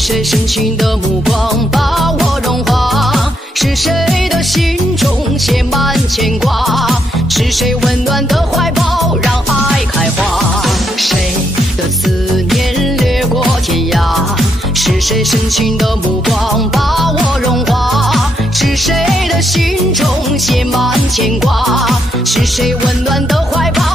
谁深情的目光把我融化？是谁的心中写满牵挂？是谁温暖的怀抱让爱开花？谁的思念掠过天涯？是谁深情的目光把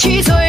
去做。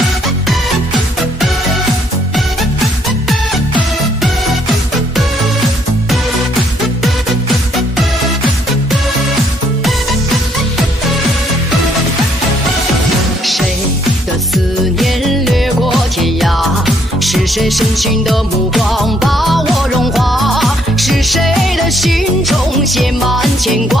的思念掠过天涯？是谁深情的目光把我融化？是谁的心中写满牵挂？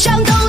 伤痛